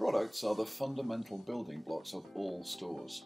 Products are the fundamental building blocks of all stores.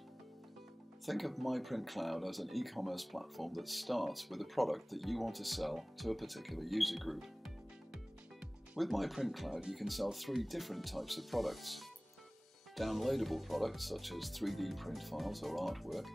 Think of MyPrintCloud as an e-commerce platform that starts with a product that you want to sell to a particular user group. With MyPrintCloud you can sell three different types of products. Downloadable products such as 3D print files or artwork,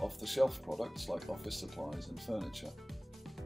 off-the-shelf products like office supplies and furniture,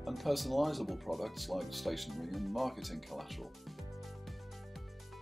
and personalizable products like stationery and marketing collateral.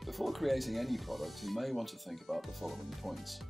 Before creating any product, you may want to think about the following points.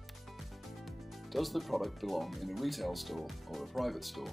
Does the product belong in a retail store or a private store?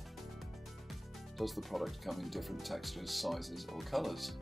Does the product come in different textures, sizes or colours?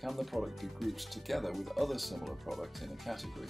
Can the product be grouped together with other similar products in a category?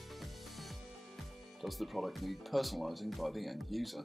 Does the product need personalising by the end user?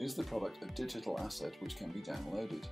Is the product a digital asset which can be downloaded?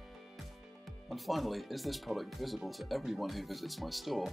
And finally, is this product visible to everyone who visits my store,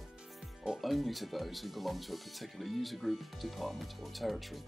or only to those who belong to a particular user group, department or territory?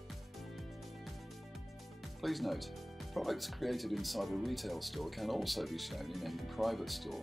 Please note, products created inside a retail store can also be shown in any private store.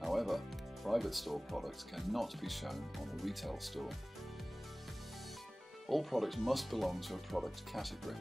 However, private store products cannot be shown on a retail store. All products must belong to a product category.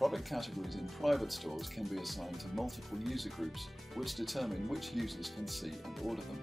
Product categories in private stores can be assigned to multiple user groups, which determine which users can see and order them.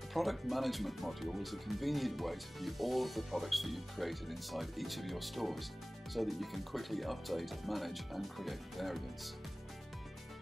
The Product Management module is a convenient way to view all of the products that you've created inside each of your stores so that you can quickly update, manage and create variants.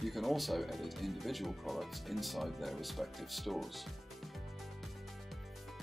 You can also edit individual products inside their respective stores.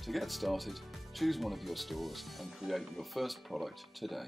To get started, choose one of your stores and create your first product today.